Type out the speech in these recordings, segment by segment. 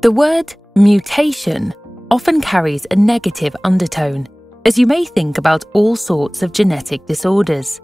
The word mutation often carries a negative undertone, as you may think about all sorts of genetic disorders.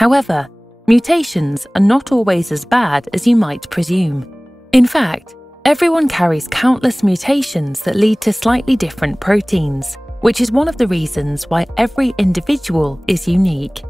However, mutations are not always as bad as you might presume. In fact, everyone carries countless mutations that lead to slightly different proteins, which is one of the reasons why every individual is unique.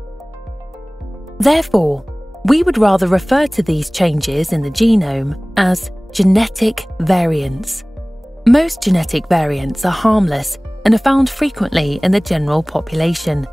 Therefore, we would rather refer to these changes in the genome as genetic variants. Most genetic variants are harmless and are found frequently in the general population.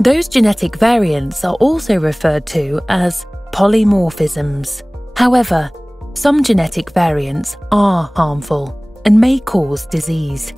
Those genetic variants are also referred to as polymorphisms. However, some genetic variants are harmful and may cause disease.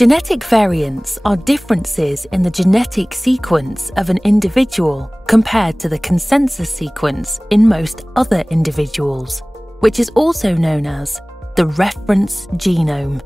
Genetic variants are differences in the genetic sequence of an individual compared to the consensus sequence in most other individuals, which is also known as the reference genome.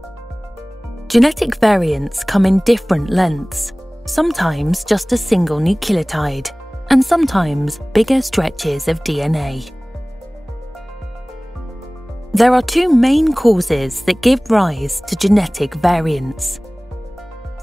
Genetic variants come in different lengths, sometimes just a single nucleotide, and sometimes bigger stretches of DNA. There are two main causes that give rise to genetic variants.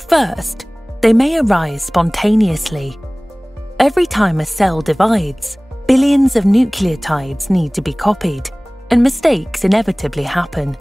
First, they may arise spontaneously. Every time a cell divides, billions of nucleotides need to be copied, and mistakes inevitably happen.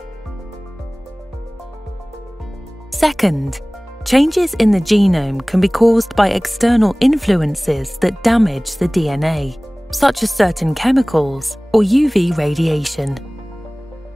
Second, changes in the genome can be caused by external influences that damage the DNA, such as certain chemicals or UV radiation.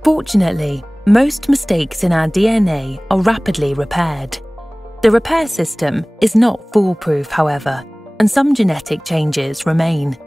Fortunately, most mistakes in our DNA are rapidly repaired. The repair system is not foolproof, however, and some genetic changes remain.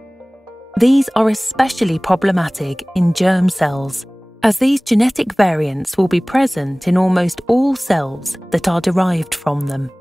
These are especially problematic in germ cells, as these genetic variants will be present in almost all cells that are derived from them.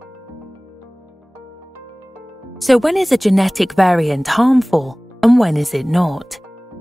So, when is a genetic variant harmful and when is it not?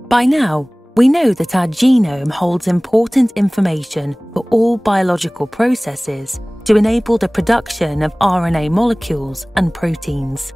By now, we know that our genome holds important information for all biological processes to enable the production of RNA molecules and proteins.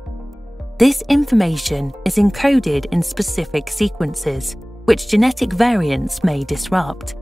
This information is encoded in specific sequences, which genetic variants may disrupt.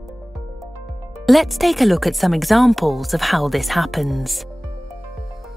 Let's take a look at some examples of how this happens.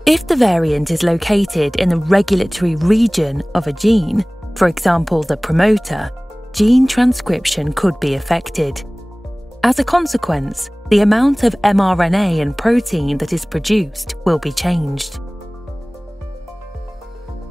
If the variant is located in the regulatory region of a gene, for example the promoter, gene transcription could be affected. As a consequence, the amount of mRNA and protein that is produced will be changed.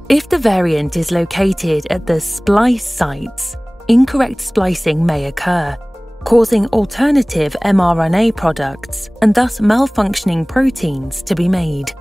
If the variant is located at the splice sites, incorrect splicing may occur, causing alternative mRNA products and thus malfunctioning proteins to be made.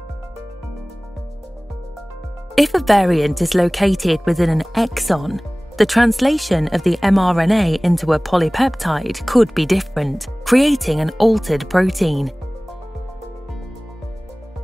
If a variant is located within an exon, the translation of the mRNA into a polypeptide could be different, creating an altered protein.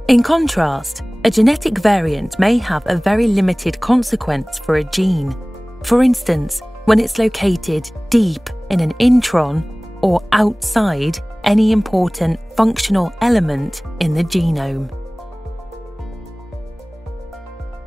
In contrast, a genetic variant may have a very limited consequence for a gene. For instance, when it's located deep in an intron or outside any important functional element in the genome.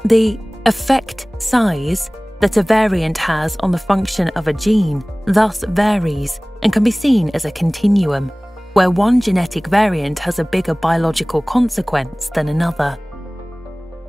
The effect size that a variant has on the function of a gene thus varies and can be seen as a continuum, where one genetic variant has a bigger biological consequence than another.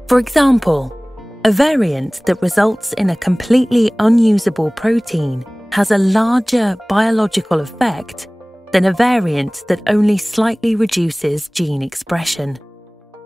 For example, a variant that results in a completely unusable protein has a larger biological effect than a variant that only slightly reduces gene expression.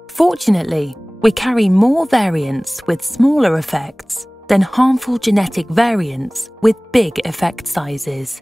Fortunately, we carry more variants with smaller effects than harmful genetic variants with big effect sizes.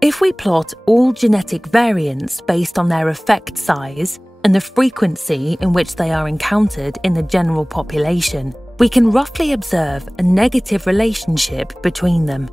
If we plot all genetic variants based on their effect size and the frequency in which they are encountered in the general population, we can roughly observe a negative relationship between them.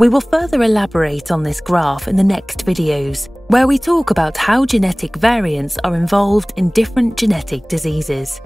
We will further elaborate on this graph in the next videos, where we talk about how genetic variants are involved in different genetic diseases.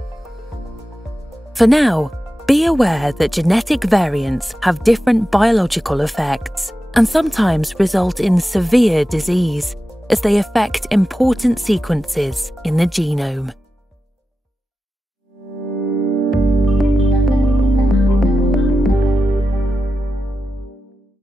For now, be aware that genetic variants have different biological effects and sometimes result in severe disease as they affect important sequences in the genome.